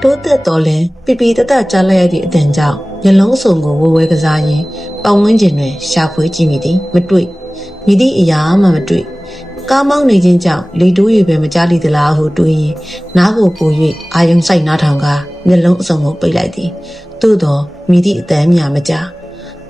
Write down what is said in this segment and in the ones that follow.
တိုးသက်တော်လဲပြပြတတကြားလိုက်ရသည့်အတန်ကြောင့်မျက်လုံးစုံကိုဝဲဝဲကစားရင်းပတ်ဝန်းကျင်တွင်ရှာဖွေကြည့်မိသည်မတွေ့မိသည့်အရာမှမတွေ့ကားမောင်းနေခြင်းကြောင့်လေတိုးရည်ပဲမကြားလိသလားဟုတွေးရင်နားကိုပို၍အာယုံဆိုင်နားထောင်ကမျက်လုံးအစုံကိုပိတ်လိုက်သည်သို့သောမိသည့်အတန်များမကြား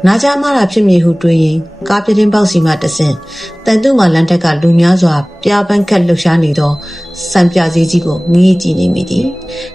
နာကြမတာဖြစ်မည်ဟုတွေးရင်ကားပြတင်းပေါက်စီမှတဆင့်တန်တုမှလမ်းတက်ကလူများစွာပြားပန်းခတ်လှုပ်ရှားနေသောစံပြစည်းကြီးကိုငေးကြည့်နေမိသည်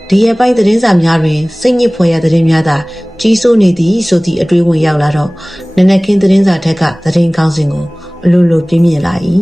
ဒီရဲ့ပိုင်းသတင်းစာများတွင်စိတ်ညစ်ဖွယ်ရာသတင်းများသာကြီးစိုးနေသည်ဆိုသည့်အတွေးဝင်ရောက်လာတော့နနက်ခင်းသတင်းစာထက်ကသတင်းကောင်းစဉ်ကိုအလိုလိုပြင်းပြလာ၏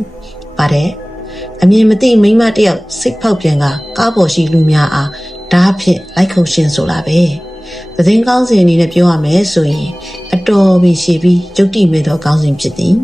ပါတယ်အမြင်မသိမိန်းမတစ်ယောက်စိတ်ဖောက်ပြန်ကကားပေါ်ရှိလူများအားဓာတ်ဖြင့်လိုက်ခုန်ရှင်ဆိုလာပဲသတင်းကောင်းစဉ်အနေနဲ့ပြောရမယ်ဆိုရင်အ တော်ပင်ရှိပြီးယုတ်တိမဲ့သောကောင်းစဉ်ဖြစ်သည်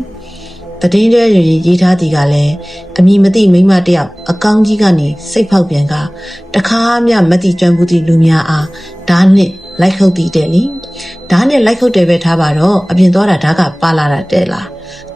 တည်င်းတဲ့ရင်ရေးထားသည်ကလည်းအမိမသိမိန်းမတစ်ယောက်အကောင်းကြီးကနေစိတ်ဖောက်ပြန်ကတခါမှမတိကျွမ်းဘူးသည့်လူများအားဓာတ်နဲ့လိုက်ခုတ်တည်တယ်လေဓာတ်နဲ့လိုက်ခုတ်တယ်ပဲထားပါတော့အပြင်သွားတာဓာတ်ကပါလာတာတဲ့လား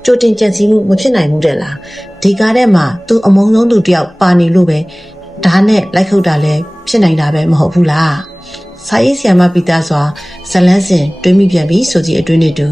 ကြိုတင်ကြံစည်မှုမဖြစ်နိုင်ဘူးတဲ့လားဒီကားထဲမှာသူအမုံဆုံးသူတယောက်ပါနေလို့ပဲဓာတ်နဲ့လိုက်ခုတ်တာလည်းဖြစ်နိုင်တာပဲမဟုတ်ဘူးလား စာရေးဆရာမပီတာစွာဇလန်းစင်တွေးမိပြန်ပြီဆိုကြည့်အတွင်းနဲ့တူ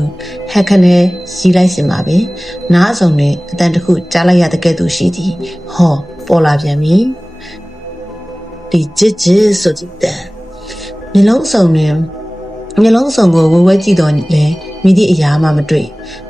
ဟက်ခနဲ့ရီးလိုက်စင်ပါပဲနားအစုံနဲ့အတန်တစ်ခုကြားလိုက်ရတဲ့ကဲ့သို့ရှိသည်ဟောပေါ်လာပြန်ပြီဒီကြစ်ကြစ်ဆိုကြည့်တဲ့မျက်လုံးအစုံနဲ့ မျက်လုံးအစုံကိုဝဲဝဲကြည့်တော့လေမိသည့်အရာမှမတွေ့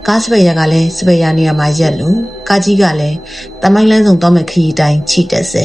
ကားစပယ်ရကလည်းစပယ်ရနေရာမှာရက်လို့ကားကြီးကလည်းတမိုင်းလန်းဆောင်တော့မဲ့ခရီးတိုင်းချီတက်စေ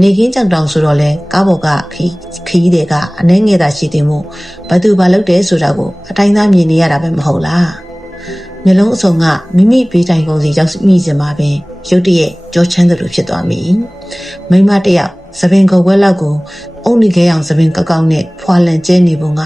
နေကင်းကြောင်တောင်ဆိုတော့လဲကားပေါ်ကခီးခီးတွေကအနှဲငယ်တာရှိတယ်မို့ဘသူဘာလုပ်တယ်ဆိုတာကိုအတိုင်းသားမြင်နေရတာပဲမဟုတ်လားမျက်လုံးအစုံကမိမိဘေးတိုင်ကုန်စီရောက်မိစင်မှာပင်ရုတ်တရက်ကြောချမ်းသလိုဖြစ်သွားမိမိမတစ်ယောက်သပင်ကုတ်ဝဲလောက်ကို အုံနေခဲ့အောင်သပင်ကောက်ကောက်နဲ့ဖွာလန်ကျဲနေပုံက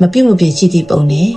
မပြတ်မပြတ်ရှိသည့်ပုံနဲ့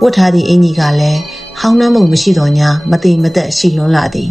ဝတ်ထားသည့်အင်ကြီးကလည်းဟောင်းနှမ်းမှုမရှိတော့ညာမတိမသက်ရှိလွန်းလာသည်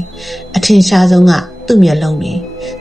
အထင်ရှားဆုံးကသူ့မျက်လုံးတွေ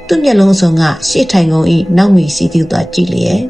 သူ့မျက်လုံးစုံကရှေ့ထိုင်ကုန်ဤနောက်မီစီတီသွားကြည့်လျက်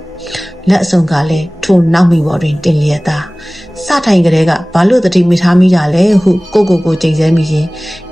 လက်အစုံကလည်းထိုနောက်မီပေါ်တွင်တင်လျက်သာစထိုင်ကလေးကဘာလို့တတိမိထားမိတာလဲဟုကိုကိုကိုချိန်ဆမိရင်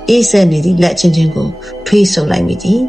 အေးဆက်နေသည့်လက်ချင်းချင်းကိုထွေးဆုံလိုက်မိသည်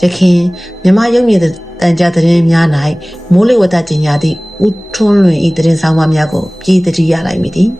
ရခင်မြမရုပ်မြင် တဲ့တန်ကြသတင်းများ၌မိုးလေဝသကျင်ညာသည့်ဥထွန်းလွင်ဤသတင်းဆောင်မများကိုပြည်တတိရလိုက်မိသည်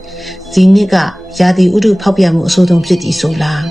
ဇီနစ်ကရာသီဥတုဖောက်ပြန်မှုအဆိုးဆုံးဖြစ်သည်ဆိုလား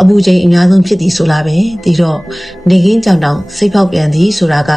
အပူချိန်အများဆုံးဖြစ်သည်ဆိုလားပဲဒီတော့နေကင်းကြောင်တောင်စိတ်ဖောက်ပြန်သည်ဆိုတာက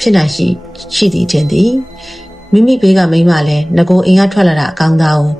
ဖြစ်နိုင်ရှိရှိသည်တင်သည်မိမိဘေးကမိန်းမလည်းငကိုအိမ်ကထွက်လာတာအကောင်းသားကို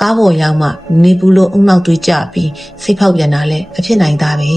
ကားပေါ်ရောက်မှနေပူလို့အုံနောက်သွေးကြပြီးစိတ်ဖောက်ပြန်တာလည်းအဖြစ်နိုင်တာပဲ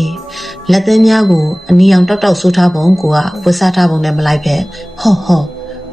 လက်သင်းများကိုအနီအောင်တောက်တောက်ဆိုးထားပုံကိုကဝတ်စားထားပုံနဲ့မလိုက်ပဲဟော့ဟော့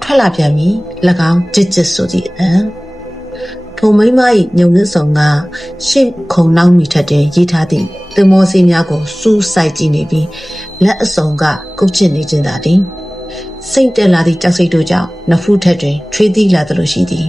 ထွက်လာပြန်ပြီ၎င်းကြစ်ကြစ်ဆိုသည့်အံထိုမိမ၏ညုံနစ်ဆောင်ကရှင့်ခုံနောက်မိထက်တဲ့ရေးထားသည့်သမောစီများကိုစူးစိုက်ကြည့်နေပြီးလက်အစုံကကုတ်ချစ်နေခြင်းသာသည် စိတ်တက်လာသည့်ကြောက်စိတ်တို့ကြောင့်နဖူးထက်တွင်ထွေးသီးလာသလိုရှိသည်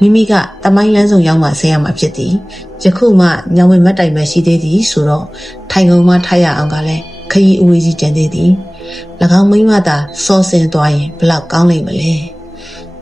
မိမိကတမိုင်းလန်းဆောင်ရောက်မှဆဲရမှာဖြစ်သည်ယခုမှညောင်ဝင်မတ်တိုင်ပဲရှိသေးသည်ဆိုတော့ထိုင်ကုန်မှထားရအောင်ကလည်းခရီးအဝေးကြီးကျန်သေးသည်၎င်းမိမသာစောဆင်းသွားရင်ဘလောက်ကောင်းလိမ့်မလဲ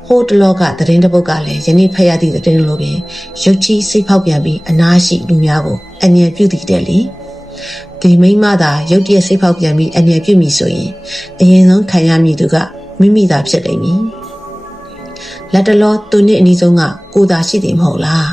ဟိုတလောကသတင်းတစ်ပုဒ်ကလည်းယနေ့ဖတ်ရသည့်သတင်းလိုပင်ရုတ်ချီစိတ်ဖောက်ပြန်ပြီးအနာရှိလူများကိုအငြင်းပြုတည်တယ်လေ ဒီမိမသာရုတ်တရက်စိတ်ဖောက်ပြန်ပြီးအငြင်းပြုမိဆိုရင်အရင်ဆုံးခံရမည်သူကမိမိသာဖြစ်လိမ့်မည်လက်တလောသူနှင့်အနီးဆုံးကကိုသာရှိတယ်မဟုတ်လား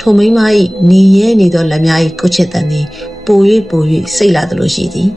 ထိုမိမ၏နေရဲနေသောလက်များ၏ကိုချစ်တန်သည်ပို၍ပို၍စိတ်လာသလိုရှိသည်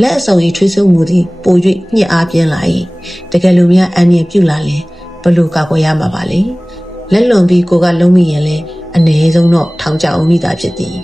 လက်အစုံ၏ထွေးဆုံမှုသည်ပို၍ညှစ်အားပြင်းလာ၏တကယ်လို့များအန်ရပြုလာရင်ဘလို့ကာကွယ်ရမှာပါလေလက်လွန်ပြီးကိုကလုံးမိရင်လည်းအ ਨੇ ဆုံးတော့ထောင်ကြအောင်မိတာဖြစ်သည်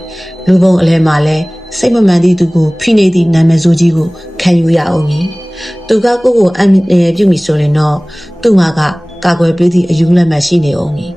လူပုံအလဲမှာလဲ စိတ်မမှန်သည့်သူကိုဖိနေသည့်နာမည်ဆိုကြီးကိုခံယူရအောင်မည်သူကကိုကိုအန်ရပြုမိဆိုရင်တော့သူ့မှာကကာကွယ်ပေးသည့်အယူလက်မှတ်ရှိနေအောင်မည်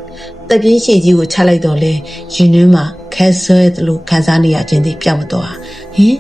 တပြင်းရှည်ကြီးကိုချလိုက်တော့လဲရင်နှင်းမှာခဲဆွဲသလိုခံစားနေရခြင်းသည်ပြောင်းမသွားဟင်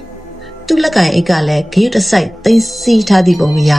သူ့လက်ကင်အိတ်ကလည်းဂေးတစိုက်သိမ်းစီးထားသည့်ပုံမရ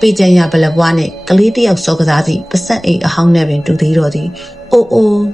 ပေကြံရဘလပွားနဲ့ကလေးတယောက်စောကစားသည့်ပစက်အိတ်အဟောင်းနဲ့ပင်တူသေးတော့သည်အိုးအိုး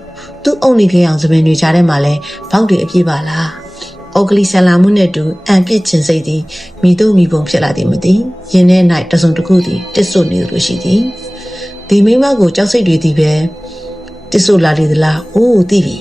သူ့အုံနေခဲ့အောင်သပင်တွေကြားထဲမှာလဲဘောက်တွေအပြည့်ပါလား အော်ဂလီဆလာမှုနဲ့တူအံပြစ်ခြင်းစိတ်သည်မိတို့မိပုံဖြစ်လာသည်မသိရင်ထဲ၌တစုံတစ်ခုသည်တစ်ဆွနေလိုရှိသည်ဒီမိမကိုကြောက်စိတ်တွေသည်ပဲတစ်ဆိုလာလေသလားအိုးသိပြီ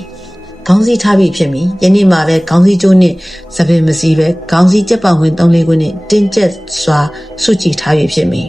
ခေါင်းစည်းထားပြီးဖြစ်မီယနေ့မှပဲခေါင်းစည်းကျိုးနဲ့သပင်မစီပဲခေါင်းစည်းကြက်ပောင်ဝင်၃လေးခုနဲ့တင်းကျပ်စွာစုကြည်ထားပြီးဖြစ်မီ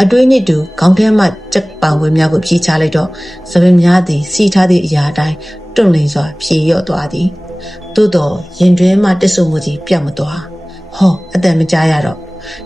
အတွင်းနှစ်တူခေါင်းထဲမှကြက်ပောင်ဝင်များကိုဖြီးချလိုက်တော့သပင်များသည်စီထားသည့်အရာအတိုင်းတွန့်လင်းစွာဖြေရော့သွားသည် သို့တော့ရင်တွင်းမှတစ္ဆုတ်မှုကြီးပြတ်မသွားဟောအတန်မကြားရတော့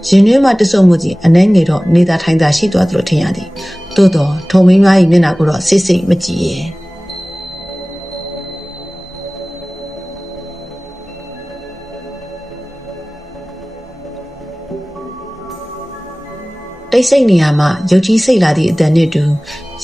ရင်တွင်းမှတစ္ဆုတ်မှုကြီးအနှဲငယ်တော့နေသာထိုင်သာရှိသွားသလိုထင်ရသည်သို့တော့ထုံမင်းမကြီးမျက်နှာကိုတော့စိတ်စိတ်မကြည့်ရဲ့တိတ်ဆိတ်နေရာမှာရုပ်ကြီးစိတ်လာသည့်အတန်နှင့်တူ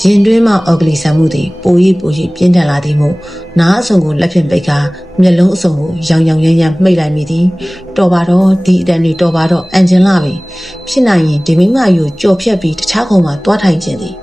ရင်တွင်းမှအော်ဂလီဆန်မှုသည်ပို၍ပို၍ပြင်းထန်လာသည်မို့နားအစုံကိုလက်ဖြင့်ပိတ်ကာမျက်လုံးအစုံကိုရောင်ရောင်ရမ်းရမ်းမှိတ်လိုက်မိသည်တော်ပါတော့ဒီအတန်တွေတော်ပါတော့အန်ဂျင်လာပြီဖြစ်နိုင်ရင်ဒီမိမယူကြော်ဖြတ်ပြီးတခြားခုံမှာတွားထိုင်ခြင်းသည်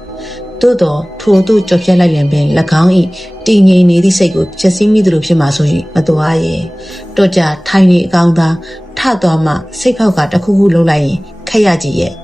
သို့တော့ထို့သို့ကြော်ဖြတ်လိုက်ရင်ပင်၎င်း၏တည်ငြိမ်နေသည့်စိတ်ကိုချက်စီးမိသလိုဖြစ်မှာဆို၍မတော်ရဲ့တော့ကြထိုင်နေအကောင်သာထသွားမှစိတ်ဖောက်ကတစ်ခုခုလှုပ်လိုက်ရင်ခက်ရကြည့်ရဲ့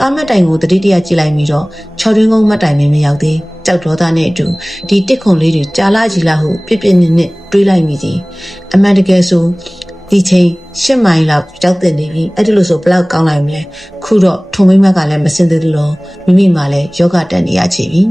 ကားမတ်တိုင်ကိုတတိတရကြည့်လိုက်ပြီးတော့ချော်တွင်းကုန်းမတ်တိုင်မင်းမရောက်သေးကြောက်ဒေါသနဲ့အတူဒီတစ်ခွန်လေးတွေကြာလာကြည့်လာဟုပြစ်ပြစ်နစ်နစ်တွေးလိုက်မိသည်အမှန်တကယ်ဆိုဒီချိန်ရှစ်မိုင်လောက်ရောက်တင်နေပြီအဲ့ဒီလိုဆိုဘလောက်ကောင်းလိုက်မလဲခုတော့ထုံမိမကလည်းမစင်သေးသလိုမိမိမှလည်းယောဂတက်နေရချေပြီ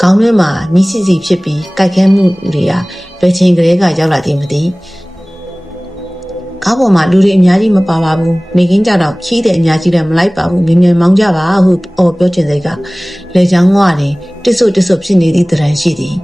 ခေါင်းထဲမှာနီးစီစီဖြစ်ပြီးကြိုက်ခဲမှုတွေကဘယ်ချိန်ကလေးကရောက်လာသည်မသိ ကားပေါ်မှာလူတွေအများကြီးမပါပါဘူးနေကင်းကြတော့ခီးတဲ့အများကြီးလည်းမလိုက်ပါဘူးမြင်မြင်မောင်းကြပါဟုအော်ပြောချင်စိတ်ကလေချောင်းကလည်းတစ်ဆွတ်တစ်ဆွတ်ဖြစ်နေသည့်တရံရှိသည်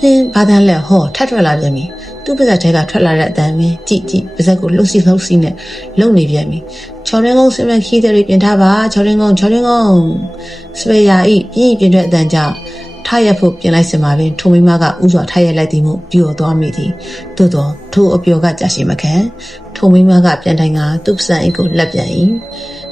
ဟင်းဘာတန်းလဲဟောထပ်ထွက်လာပြန်ပြီသူ့ပါဇက်ထဲကထွက်လာတဲ့အတန်ပဲကြည့်ကြည့်ပါဇက်ကိုလှုပ်စီလှုပ်စီနဲ့လုံနေပြန်ပြီချော်ရင်းကုန်းစမခီးတဲ့တွေပြင်ထားပါချော်ရင်းကုန်းချော်ရင်းကုန်းစပယ်ယာဤပြင်းပြင်းတဲ့အတန်ကြောင့် ထားရဖို့ပြင်လိုက်စင်မှာပင်ထုံမိမကဥစွာထားရလိုက်သည်မှုပျော်သွားမိသည်သို့တော့ထိုအပျော်ကကြာရှိမခံထုံမိမကပြန်တိုင်းကသူ့ပစံအိတ်ကိုလက်ပြန်၏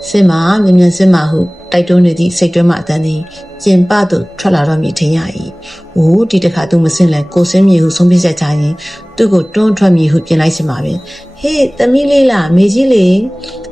စင်မမြင်မြန်စင်မဟုတိုက်တွန်းနေသည့်စိတ်တွင်းမှအတန်သည်ကျင်ပသို့ထွက်လာတော့မြည်ထင်ရ၏။အိုးဒီတစ်ခါသူမစင်လဲကိုစင်းမြေဟုဆုံးဖြတ်ချက်ချရင်သူ့ကိုတွန်းထွက်မြေဟုပြင်လိုက်စင်ပါပဲ။ဟေးသမီးလေးလားမေကြီးလေး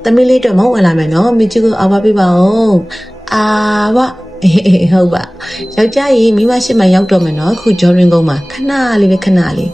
သမီးလေးတော့မောင်းဝင်လာမယ်နော်မေကြီးကိုအားပါပေးပါဦး။အာဝအေး ဟုတ်ပါယောက်ျားကြီးမိမရှိမှရောက်တော့မယ်နော်အခုဂျော်ရင်ကုန်းမှာခဏလေးပဲခဏလေး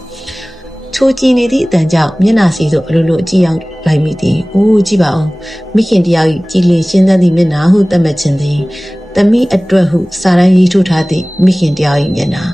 ချိုးကြည့်နေသည့်အတန်ကြောင့်မျက်နာစီသို့အလိုလိုအကြည့်ရောက်လိုက်မိသည်။အိုးကြည့်ပါဦးမိခင်တယောက်၏ကြည်လင်ရှင်းသသည့်မျက်နာဟုသတ်မှတ်ခြင်းသည်သမီးအတွက်ဟုစာရန်ရေးထုတ်ထားသည့်မိခင်တယောက်၏မျက်နာ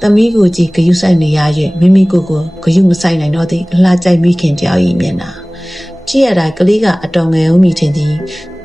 သမီးကိုကြည့်ဂယုဆိုင်နေရ၍မိမိကိုယ်ကိုဂယုမဆိုင်နိုင်တော့သည့်အလှကြိုက်မိခင်တယောက်၏မျက်နာကြည့်ရတာကလေးကအတော်ငယ်ဦးမိထင်သည်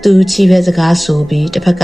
သူချီပဲစကားဆိုပြီးတစ်ဖက်က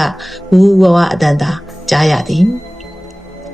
ဝူဝဝအတန်တာကြားရသည်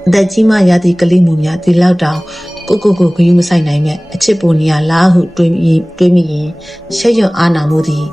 အသက်ကြီးမှရသည့်ကလေးမူများဒီလောက်တောင်ကိုကိုကိုဂယုမဆိုင်နိုင်မဲ့အချစ်ပုံနေရလားဟုတွေးမိတွေးမိရင်ရှက်ရွံ့အားနာမှုသည်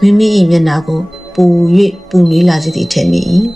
မိမိ၏မျက်နှာကိုပူ၍ပူနေလာစေသည်ထင်မိ၏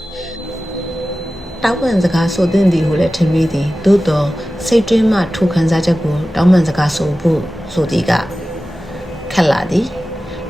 တောင်းပန်စကားဆိုတဲ့သည်ဟုလည်းထင်မိသည်သို့တော့စိတ်တွင်းမှထိုခံစားချက်ကိုတောင်းပန်စကားဆိုဖို့ဆိုသည်ကခက်လာသည်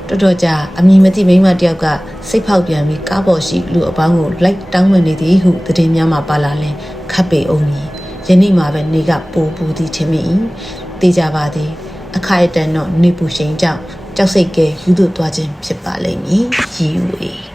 တော်တော်ကြာအမည်မသိမိန်းမတယောက်ကစိတ်ဖောက်ပြန်ပြီးကားပေါ်ရှိလူအပေါင်းကိုလိုက်တောင်းပန်နေသည်ဟုသတင်းများမှပါလာလင်ခတ်ပေအောင်မည်ယနေ့မှပဲနေကပိုပူသည်ထင်မိ၏တေးကြပါသည် အခိုက်အတန့်တော့နေပူရှိန်ကြောင့်ကြောက်စိတ်ကဲယူသွသွားခြင်းဖြစ်ပါလိမ့်မည်ရီဝေ